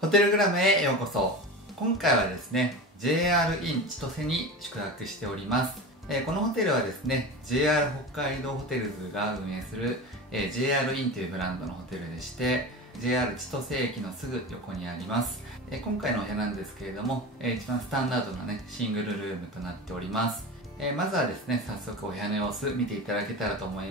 ホテルグラムへようこそ。今回はですね JR イン千歳に宿泊しております。えこのホテルはですね JR 北海道ホテルズが運営するえ JR インというブランドのホテルでして JR 千歳駅のすぐ横にあります。え今回のお部屋なんですけれどもえ一番スタンダードなねシングルルームとなっております。えまずはですね早速お部屋の様子見ていただけたらと思い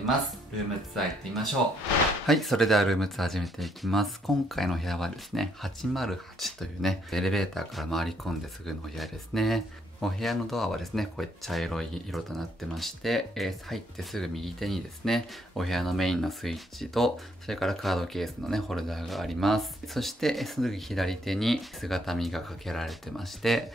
ます。ルームツアー行ってみましょう。はいそれではルームツアー始めていきます。今回のお部屋はですね808というねエレベーターから回り込んですぐのお部屋ですね。お部屋のドアはですね、こうやって茶色い色となってまして、えー、入ってすぐ右手にですね、お部屋のメインのスイッチと、それからカードケースのね、ホルダーがあります。そして、すぐ左手に姿見がかけられてまして、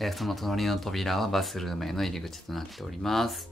えー、その隣の扉はバスルームへの入り口となっております。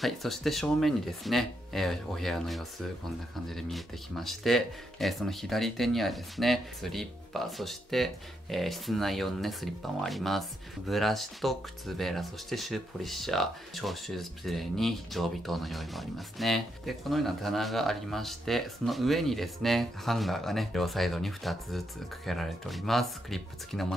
はい、そして正面にですね、えー、お部屋の様子、こんな感じで見えてきまして、えー、その左手にはですね、スリッパ、そして、えー、室内用のね、スリッパもあります。ブラシと靴べら、そしてシューポリッシャー、消臭スプレーに常備灯の用意もありますね。で、このような棚がありまして、その上にですね、ハンガーがね、両サイドに2つずつかけられております。クリップ付きのも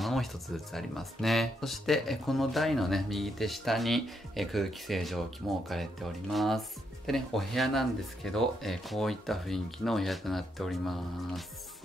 のも1つずつありますね。そして、この台のね、右手下に、空気清浄機も置かれております。でね、お部屋なんですけど、えこういった雰囲気のお部屋となっております。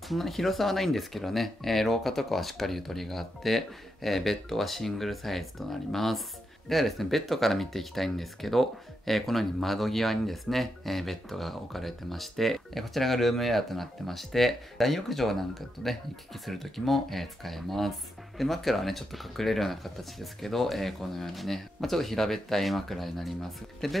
そんなに広さはないんですけどね、えー、廊下とかはしっかりゆとりがあって、えー、ベッドはシングルサイズとなります。ではですね、ベッドから見ていきたいんですけど、えー、このように窓際にですね、えー、ベッドが置かれてまして、えー、こちらがルームウェアとなってまして、大浴場なんかとね、行き来するときも、え使えます。で、枕はね、ちょっと隠れるような形ですけど、えこのようなね、まあ、ちょっと平べったい枕になります。で、ベ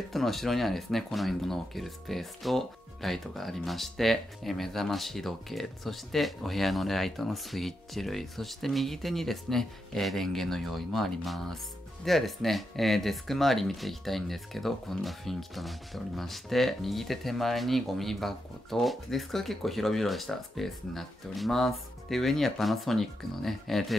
ッドの後ろにはですね、このように物を置けるスペースと、ライトがありまして、え目覚まし時計、そしてお部屋のライトのスイッチ類、そして右手にですね、え電源の用意もあります。ではですね、えー、デスク周り見ていきたいんですけど、こんな雰囲気となっておりまして、右手手前にゴミ箱と、デスクは結構広々したスペースになっております。で、上にはパナソニックのね、え、テ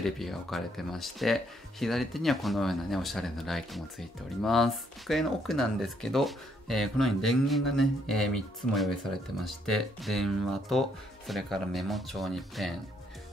レビが置かれてまして、左手にはこのようなね、おしゃれなライトもついております。机の奥なんですけど、えー、このように電源がね、えー、3つも用意されてまして、電話と、それからメモ帳にペン、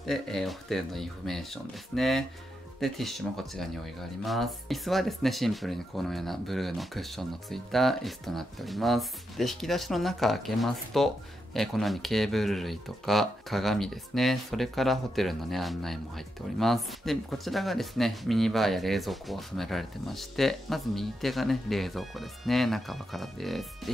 で、えー、おホテルのインフォメーションですね。で、ティッシュもこちらに用意があります。椅子はですね、シンプルにこのようなブルーのクッションのついた椅子となっております。で、引き出しの中開けますと、えー、このようにケーブル類とか鏡ですね。それからホテルのね、案内も入っております。で、こちらがですね、ミニバーや冷蔵庫が収められてまして、まず右手がね、冷蔵庫ですね。中は空です。で、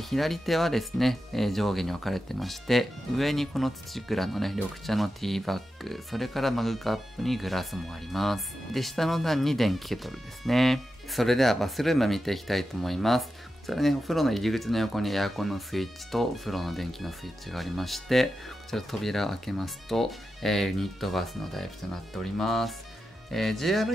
左手はですね、えー、上下に分かれてまして、上にこの土倉のね、緑茶のティーバッグ、それからマグカップにグラスもあります。で、下の段に電気ケトルですね。それではバスルーム見ていきたいと思います。こちらね、お風呂の入り口の横にエアコンのスイッチとお風呂の電気のスイッチがありまして、こちら扉を開けますと、えー、ユニットバスのタイプとなっております。えー、JR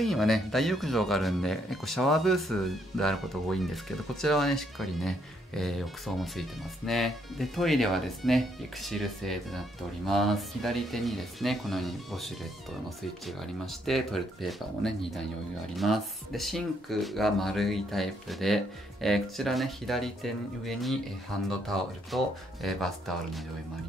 インはね、大浴場があるんで、結構シャワーブースであることが多いんですけど、こちらはね、しっかりね、えー、浴槽もついてますね。で、トイレはですね、リクシル製となっております。左手にですね、このようにウォシュレットのスイッチがありまして、トイレットペーパーもね、2段用意があります。で、シンクが丸いタイプで、えー、こちらね、左手上に、えハンドタオルと、えバスタオルの用意もあり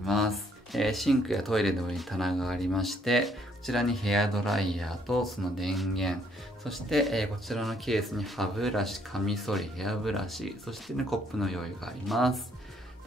ます。えシンクやトイレの上に棚がありまして、こちらにヘアドライヤーとその電源、そして、え、こちらのケースに歯ブラシ、カミソリ、ヘアブラシ、そしてね、コップの用意があります。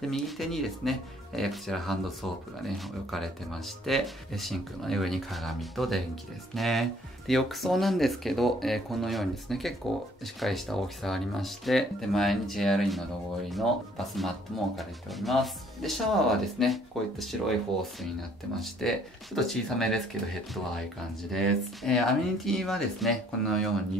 で、右手にですね、えー、こちらハンドソープがね、置かれてまして、シンクのね上に鏡と電気ですね。で、浴槽なんですけど、えー、このようにですね、結構しっかりした大きさがありまして、で、前に JR インのロゴ入りのバスマットも置かれております。で、シャワーはですね、こういった白いホースになってまして、ちょっと小さめですけど、ヘッドはあい感じです。えー、アメニティはですね、このように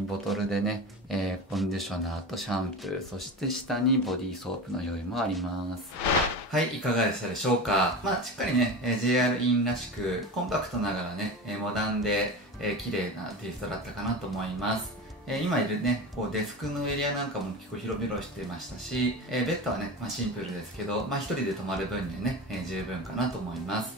ボトルでね、えー、コンディショナーとシャンプー、そして下にボディーソープの用意もあります。はい、いかがでしたでしょうか？まあ、しっかりね、え JR インらしく、コンパクトながらね、えモダンで、え綺麗なテイストだったかなと思います。え今いるね、こうデスクのエリアなんかも結構広々してましたし、えベッドはね、まあ、シンプルですけど、まあ、一人で泊まる分にはね、え十分かなと思います。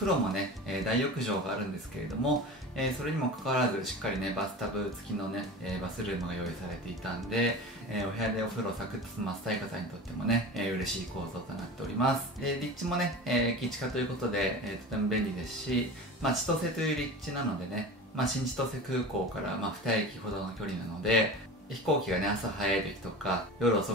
風呂もね、え、大浴場があるんですけれども、え、それにもかかわらずしっかりねバスタブ付きのね、え、バスルームが用意されていたんで、え、お部屋でお風呂サクッと済ますたい方にとってもね、えー、嬉しい構造となっております、えー、立地もね、えー、駅近ということで、え、とても便利ですし、まあ、千歳という立地なのでね、まあ、新千歳空港から、まあ、2駅ほどの距離なので飛行機がね朝早い時とか夜遅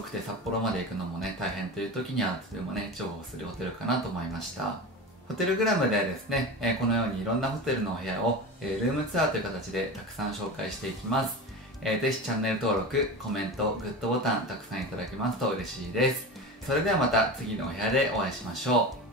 くて札幌まで行くのもね大変という時にはとてもね重宝するホテルかなと思いました。ホテルグラムではですね、えこのようにいろんなホテルのお部屋を、えルームツアーという形でたくさん紹介していきます。えー、ぜひチャンネル登録、コメント、グッドボタンたくさんいただけますと嬉しいです。それではまた次のお部屋でお会いしましょう。